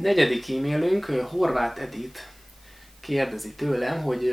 Negyedik e-mailünk Horváth Edit kérdezi tőlem, hogy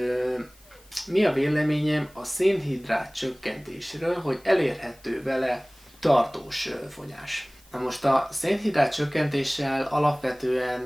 mi a véleményem a szénhidrát csökkentésről, hogy elérhető vele tartós fogyás. Na most a szénhidrát csökkentéssel alapvetően,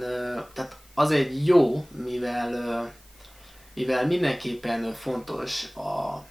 tehát az egy jó, mivel, mivel mindenképpen fontos a,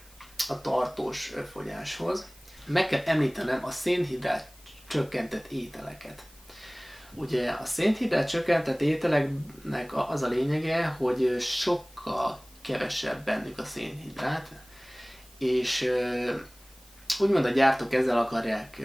a tartós fogyáshoz. Meg kell említenem a szénhidrát csökkentett ételeket. Ugye a szénhidrát csökkentett ételeknek az a lényege, hogy sokkal kevesebb bennük a szénhidrát, és úgymond a gyártók ezzel akarják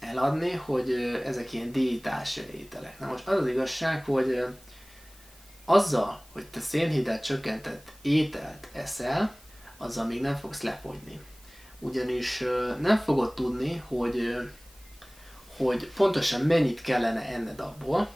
eladni, hogy ezek ilyen diétás ételek. Na most az az igazság, hogy azzal, hogy te szénhidrát csökkentett ételt eszel, azzal még nem fogsz lefogyni. Ugyanis nem fogod tudni, hogy hogy pontosan mennyit kellene enned abból,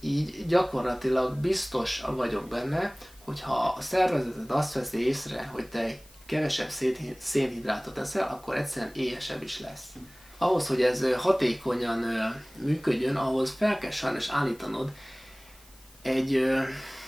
így gyakorlatilag biztos vagyok benne, hogyha a szervezeted azt veszi észre, hogy te kevesebb szénhidrátot eszel, akkor egyszerűen éhesebb is lesz. Ahhoz, hogy ez hatékonyan működjön, ahhoz fel kell sajnos állítanod egy,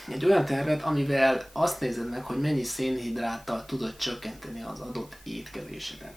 egy olyan tervet, amivel azt nézed meg, hogy mennyi szénhidráttal tudod csökkenteni az adott étkezésedet.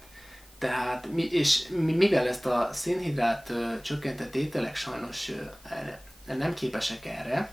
Tehát, mi, és mivel ezt a szénhidrát csökkentett ételek sajnos erre, nem képesek erre,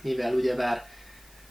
mivel ugyebár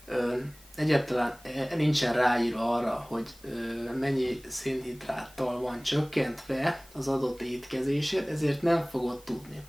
ö, egyáltalán e, nincsen ráírva arra, hogy ö, mennyi szénhidráttal van csökkentve az adott étkezésed, ezért nem fogod tudni.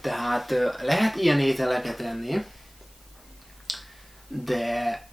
Tehát ö, lehet ilyen ételeket enni, de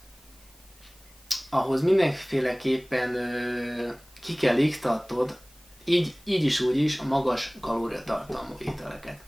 ahhoz mindenféleképpen ö, ki kell iktatod, így, így is úgy is a magas kalóriatartalmú ételeket.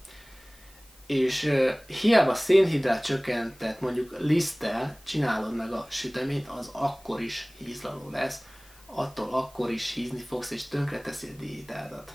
És uh, hiába szénhidrát csökkentett mondjuk liszttel csinálod meg a süteményt, az akkor is hízlaló lesz, attól akkor is hízni fogsz és tönkre teszi a diétádat.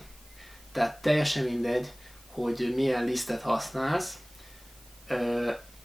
Tehát teljesen mindegy, hogy milyen lisztet használsz,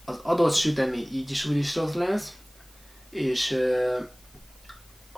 az adott sütemény így is úgy is rossz lesz, és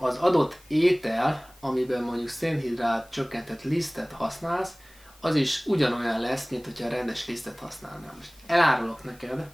az adott étel, amiben mondjuk szénhidrát csökkentett lisztet használsz, az is ugyanolyan lesz, mint hogyha rendes lisztet használnál. Most elárulok neked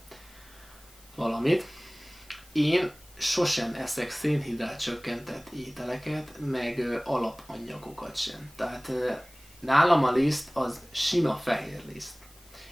valamit. Én sosem eszek szénhidrát csökkentett ételeket, meg alapanyagokat sem. Tehát nálam a liszt az sima fehér liszt.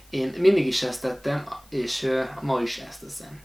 Én mindig is ezt tettem, és ma is ezt teszem.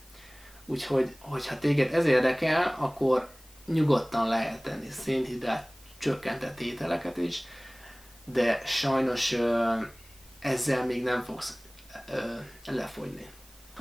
Úgyhogy, hogyha téged ez érdekel, akkor nyugodtan lehet tenni szénhidrát csökkentett ételeket is, de sajnos ezzel még nem fogsz lefogyni.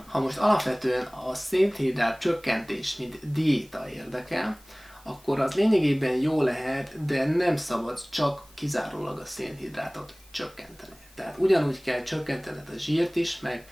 Ha most alapvetően a szénhidrát csökkentés, mint diéta érdekel, akkor az lényegében jó lehet, de nem szabad csak kizárólag a szénhidrátot csökkenteni. Tehát ugyanúgy kell csökkentened a zsírt is, meg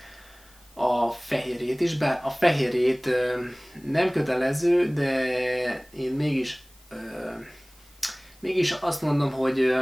a fehérjét is, bár a fehérjét nem kötelező, de én mégis mégis azt mondom, hogy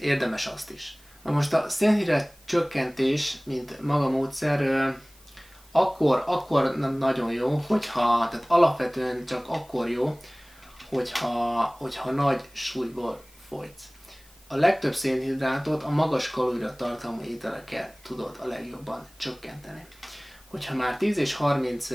érdemes azt is. Na most a szénhidrát csökkentés, mint maga módszer, akkor, akkor nagyon jó, hogyha, tehát alapvetően csak akkor jó, hogyha, hogyha nagy súlyból folytsz. A legtöbb szénhidrátot a magas kalóriatartalmú ételekkel tudod a legjobban csökkenteni. Hogyha már 10 és 30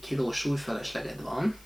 kilós súlyfelesleged van,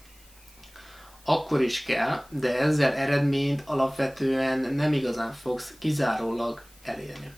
akkor is kell, de ezzel eredményt alapvetően nem igazán fogsz kizárólag elérni.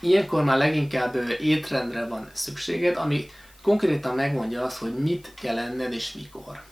Ilyenkor már leginkább étrendre van szükséged, ami konkrétan megmondja azt, hogy mit kell enned és mikor.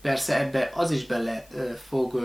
Persze ebbe az is bele fog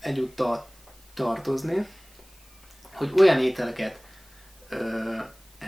egyúttal tartozni, hogy olyan ételeket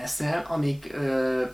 eszel, amik,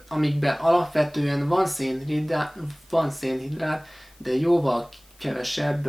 amikben alapvetően van szénhidrát, van szénhidrát, de jóval kevesebb,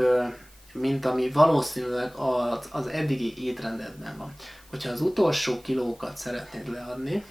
mint ami valószínűleg az, az eddigi étrendedben van. Hogyha az utolsó kilókat szeretnéd leadni,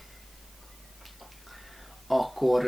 akkor,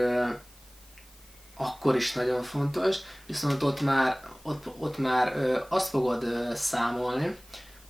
akkor is nagyon fontos, viszont ott már, ott, ott már azt fogod számolni,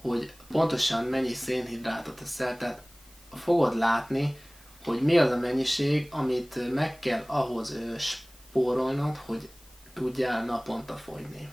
hogy pontosan mennyi szénhidrátot eszel, tehát fogod látni, hogy mi az a mennyiség, amit meg kell ahhoz spórolnod, hogy tudjál naponta fogyni.